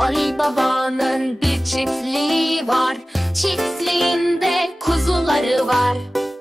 Ali Baba'nın bir çiftliği var. Çiftliğinde kuzuları var.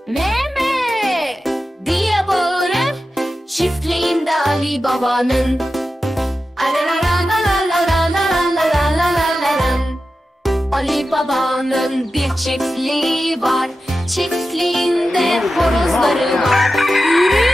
Meme diye bağırır Çiftliğinde Ali Baba'nın. Ali Baba'nın bir çiftliği var. Çiftliğinde horozları var. Yürü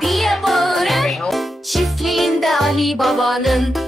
diye bağırır Çiftliğinde Ali Baba'nın.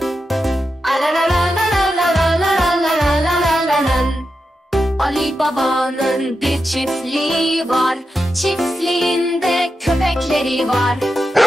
Ali Baba'nın bir çiftliği var. Çiftliğinde köpekleri var.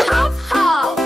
Hav hav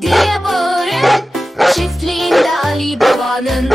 diye bağırır. Çiftliğinde Ali Baba'nın.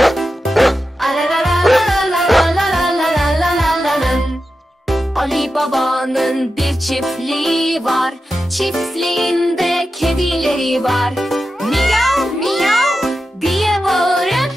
Ali Baba'nın bir çiftliği var Çiftliğinde kedileri var Miyav miyav diye bağırır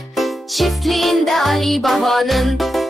Çiftliğinde Ali Baba'nın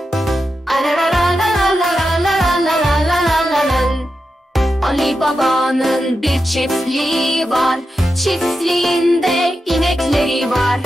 Ali Baba'nın bir çiftliği var. Çiftliğinde inekleri var.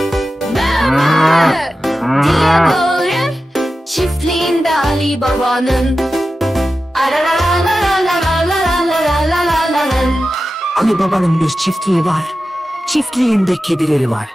Mama diye bağırır Çiftliğinde Ali Baba'nın. Ali Baba'nın bir çiftliği var. Çiftliğinde kedileri var.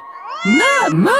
Mama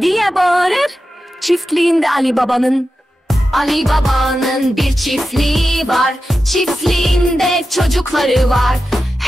diye bağırır Çiftliğinde Ali Baba'nın Ali Baba'nın bir çiftliği var. Çiftliğinde çocukları var.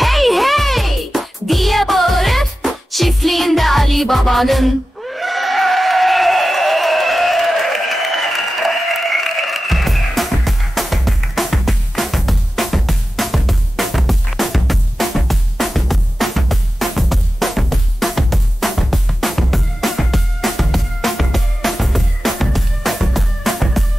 Hey hey! diye bağırır Çiftliğinde Ali Baba'nın